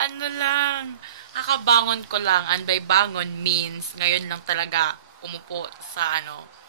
Ano lang, kakabangon ko lang. And by bangon means, ngayon lang talaga umupo sa ano,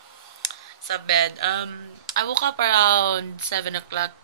sa bed. Um, I woke up around 7 o'clock.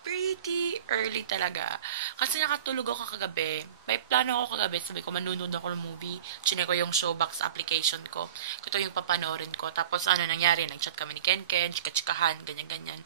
Pretty early talaga. Kasi nakatulog ako kagabi. May plano ako kagabi. Sabi ko, manunod ako ng movie. Chine ko yung showbox application ko. Ito yung papanorin ko. Tapos ano nangyari? Nag-chat kami ni Ken Ken, chika-chikahan, ganyan-ganyan.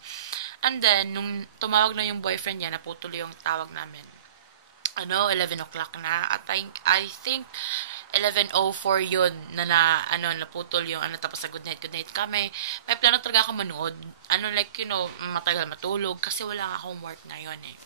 And then, nung tumawag na yung boyfriend niya, naputol yung tawag namin. Ano, 11 o'clock na. At I, I think, 11.04 yun na, na ano, naputol yung ano, tapos sa good night, good night kami. May plano talaga ako manood. Ano, like, you know, matagal matulog kasi wala akong work ngayon eh.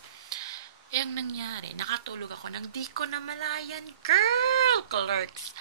Yung nangyari, nakatulog ako nang di ko na malayan, girl, clerks.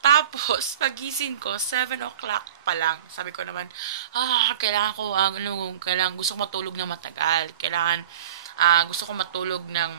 Tapos, pagising ko, 7 o'clock pa lang. Sabi ko naman, ah, kailangan ko, ah, ano, kailangan, gusto ko matulog na matagal. Kailangan, ah, gusto ko matulog ng,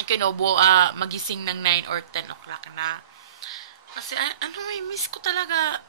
ay, kinobo, ah, magising ng 9 or 10 o'clock na. Kasi, ano, may miss ko talaga,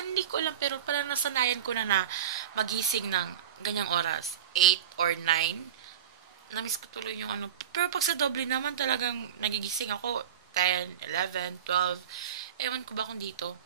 hindi ko alam, pero parang nasanayan ko na na magising ng ganyang oras, 8 or 9. Namiss ko tuloy yung ano. Pero pag sa doble naman talagang nagigising ako 10, 11, 12. Ewan ko ba kung dito.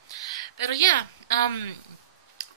Pero yeah, um,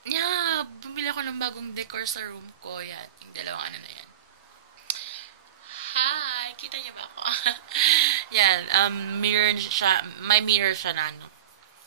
yeah, bumili ako ng bagong decor sa room ko. Yan, yung dalawang ano na yan. Hi! Kita niyo ba ako? yan, um, mirror siya, may mirror siya na ano,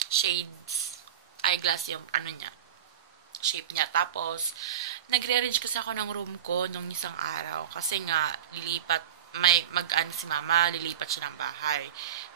shades, eyeglass yung ano niya, shape niya. Tapos, nagre-arrange kasi ako ng room ko nung isang araw. Kasi nga, lilipat, may mag-ano si mama, lilipat siya ng bahay.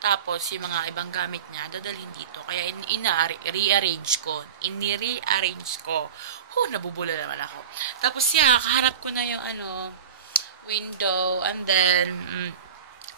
Tapos, yung mga ibang gamit niya, dadalhin dito. Kaya, in, ina-rearrange ko. Ini-rearrange ko. Huh, nabubula naman ako. Tapos, yeah, kaharap ko na yung ano, window, and then, mm,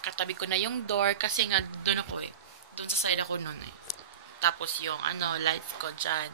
katabi ko na yung door, kasi nga, doon ako eh. Doon sa side ako noon eh. Tapos yung ano, lights ko dyan.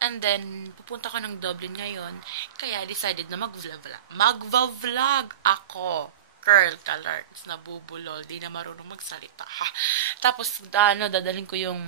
And then, pupunta ko ng Dublin ngayon. Kaya decided na mag-vlog. Mag-vlog ako. Girl, colors, nabubulol. Di na marunong magsalita. Ha. Tapos, ano, dadalhin ko yung,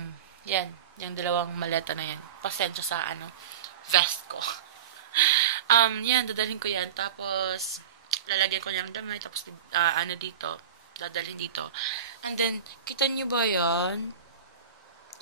yan, yung dalawang maleta na yan. Pasensya sa, ano, vest ko. um, yan, dadalhin ko yan. Tapos, lalagyan ko niyang damay. Tapos, uh, ano dito, dadalhin dito. And then, kita niyo ba yan?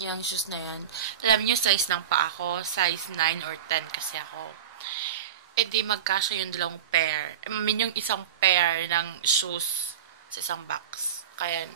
yung shoes na yan. Alam niyo, size ng pa ako. Size 9 or 10 kasi ako. E magkasya yung dalawang pair. I mean, yung isang pair ng shoes sa isang box. Kaya,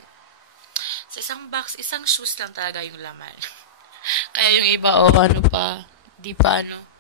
sa isang box, isang shoes lang talaga yung laman. Kaya yung iba, oh, ano pa, di pa, ano,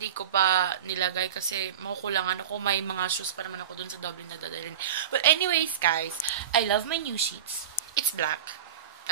hindi ko pa nilagay kasi makukulangan ako. May mga shoes pa naman ako dun sa Dublin na dadalhin. But anyways, guys, I love my new sheets. It's black.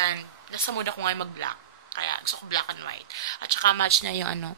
And, nasa mood ako ngayon mag-black. Kaya, gusto ko black and white. At saka, match na yung ano,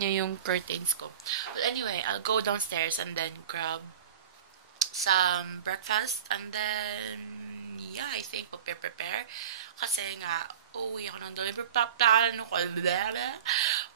yung, yung curtains ko. But anyway, I'll go downstairs and then grab some breakfast. And then, yeah, I think we'll prepare. Kasi nga, uwi ako ng deliver. Plano ko,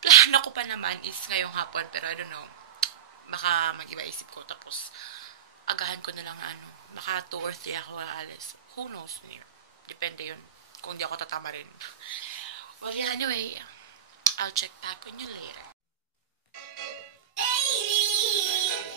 plano ko pa naman is ngayong hapon. Pero I don't know, baka mag-iba isip ko. Tapos, agahan ko na lang ano, baka 2 or 3 ako aalis. Who knows, near. Depende yun kung di ako tatama rin. Well, yeah, anyway, I'll check back on you later. Baby,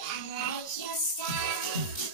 I like your style.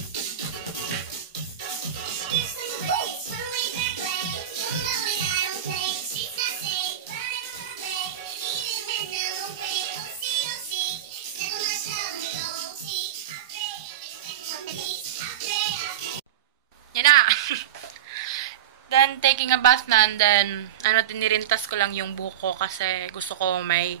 Taking a bath na, and then, ano, tinirintas ko lang yung buko kasi gusto ko may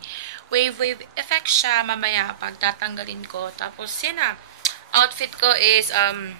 wave-wave effect siya mamaya pag tatanggalin ko. Tapos, yan na. Outfit ko is, um,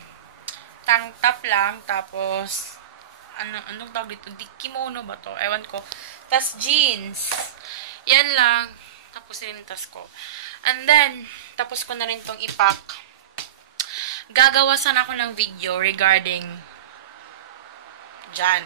tank top lang, tapos, ano, anong tawag dito? Di kimono ba to? Ewan ko. Tapos, jeans. Yan lang. Tapos, tinirintas ko. And then, tapos ko na rin tong ipack gagawa sana ako ng video regarding dyan.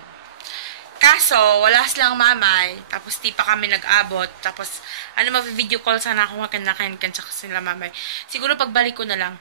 Kaso, wala silang mamay. Tapos, di pa kami nag-abot. Tapos, ano, mag-video call sana ako makin-nakin tsaka sila mamay. Siguro pagbalik ko na lang.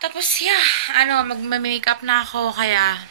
Tapos, yeah, ano, mag-makeup na ako. Kaya,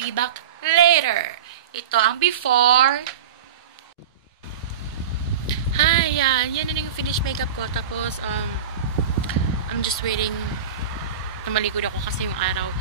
be back later. Ito ang before. Hi, yan. Yan na yung finished makeup ko. Tapos, um, I'm just waiting na malikod ako kasi yung araw.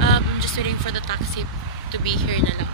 Um, I'm just waiting for the taxi to be here na lang.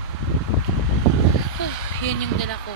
Oh, yun yung dala ko.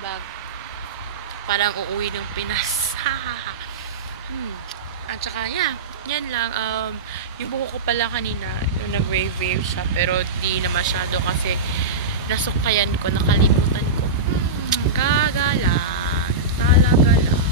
Bag. Parang uuwi ng Pinas. hmm. At saka, yeah. Yan lang. Um, yung buko ko pala kanina, yung nag-wave-wave siya. Pero di na masyado kasi nasukayan ko, nakalimutan ko. Hmm, kagala. Talaga lang.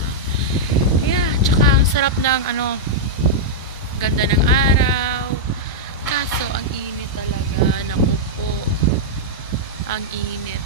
Yeah, tsaka ang sarap ng ano, ganda ng araw. Kaso, ang init talaga. Po. Ang init.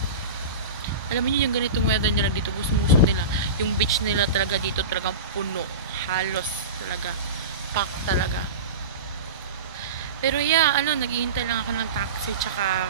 Alam niyo yung ganitong weather nila dito, gusmuso nila. Yung beach nila talaga dito talagang puno. Halos talaga. Pack talaga. Pero yeah, ano, naghihintay lang ako ng taxi tsaka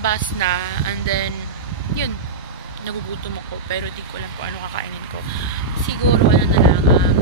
bus na. And then, yun, nagugutom ako. Pero di ko alam kung ano kakainin ko. Siguro, ano na lang, um,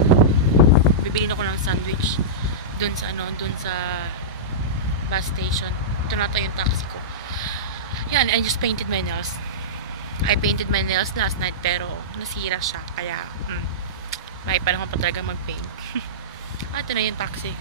bibili ako ng sandwich dun sa ano, dun sa bus station. Ito na yung taxi ko. I just painted my nails. I painted my nails last night pero nasira siya. Kaya, hmm, may panahon pa talaga mag-paint. ah, ito na yung taxi.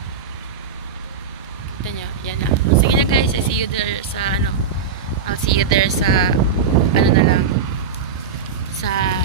Kita niya, yan na. Sige na guys, I see you there sa ano, I'll see you there sa, ano na lang, sa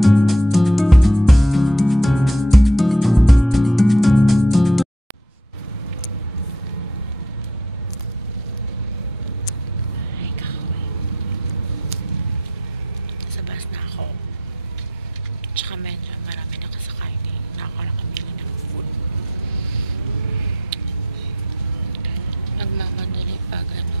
Nagmamadali pag ano,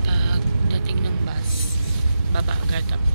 pag dating ng bus, baba agad tapos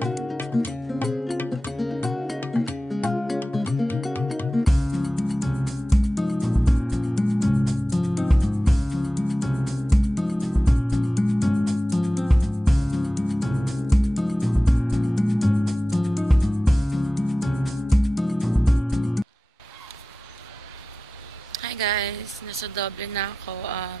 nasa Dublin na ako. Um,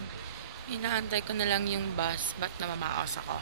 inaantay ko na lang yung bus. Ba't namamaos ako?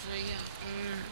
So yeah, mm,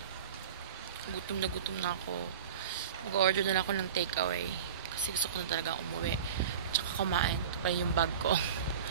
Gutom na gutom na ako. Mag-order na lang ako ng takeaway. Kasi gusto ko na talaga umuwi. Tsaka kumain. Ito pa yung bag ko.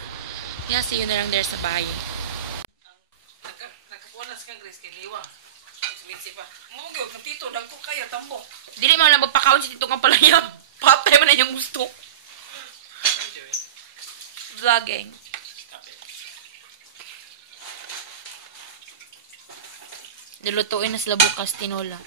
yeah, see you na lang there sa bahay. Nagkakuanas kang Grace kay Liwa. Gyud ng tito dagko kayo tambok. Dili mo lang magpakaon si Tito nga pala. Patay mo na yung gusto. Vlogging. Nilutuin na sila bukas tinola.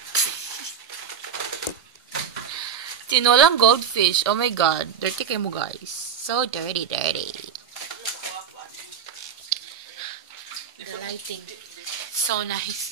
Tinolang goldfish. Oh my god. Dirty kayo mo guys. So dirty, dirty. The lighting. So nice.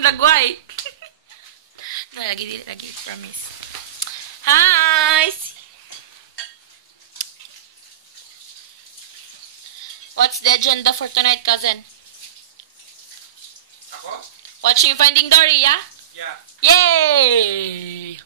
Smiley yung dagway. no, lagi, di- lagi, promise. Hi! What's the agenda for tonight, cousin? Ako? Watching Finding Dory, yeah? Yeah. Yay!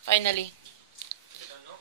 Finally. Ano?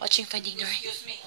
Watching Finding Dory. Excuse me.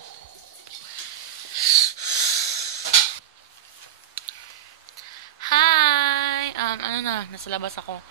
Um, ano na, nasa labas ako.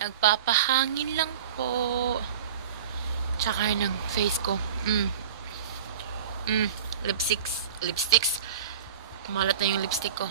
Nagpapahangin lang po. Tsaka ng face ko. Mm. Mm. Lipsticks. Lipsticks. Kumalat na yung lipstick ko.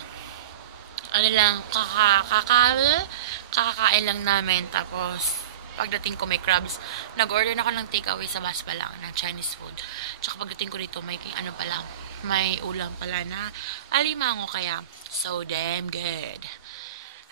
Ano lang, kaka, kaka, kakakain lang namin. Tapos, pagdating ko may crabs. Nag-order na ako ng takeaway sa bus pa lang, ng Chinese food. Tsaka pagdating ko dito, may ano pala, may ulam pala na alimango kaya. So damn good.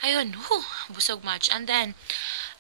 Ayun, whew, busog much. And then,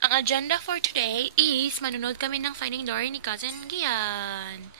ang agenda for today is manunod kami ng Finding Dory ni Cousin Gian.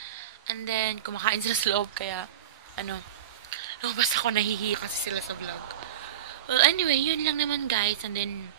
And then, kumakain sila sa loob, kaya, ano, lumabas ako nahihiya kasi sila sa vlog. Well, anyway, yun lang naman guys. And then,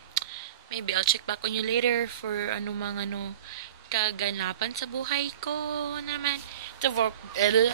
maybe I'll check back on you later for ano mga ano, kaganapan sa buhay ko naman. It's a, work,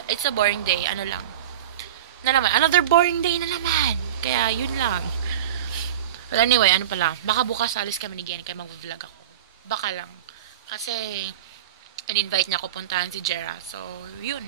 it's a boring day. Ano lang. Na naman. Another boring day na naman. Kaya, yun lang. Well, anyway, ano pala. Baka bukas alis kami ni Gian kaya mag-vlog ako. Baka lang. Kasi, in-invite niya ako puntahan si Jera. So, yun.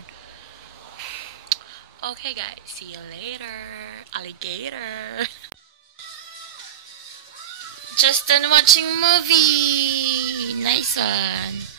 Okay, guys. See you later. Alligator. Just done watching movie. Nice one.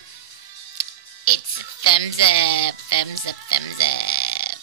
It's thumbs up, thumbs up, thumbs up.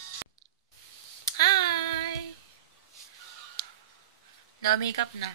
Hi. No makeup na.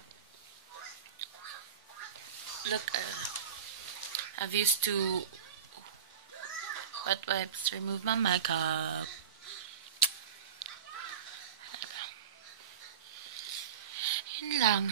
Look, uh, I've used to wet wipes remove my makeup. Yun lang.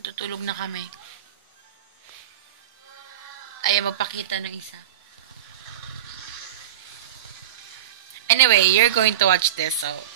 Natutulog na kami. Ayaw magpakita ng isa. Anyway, you're going to watch this, so...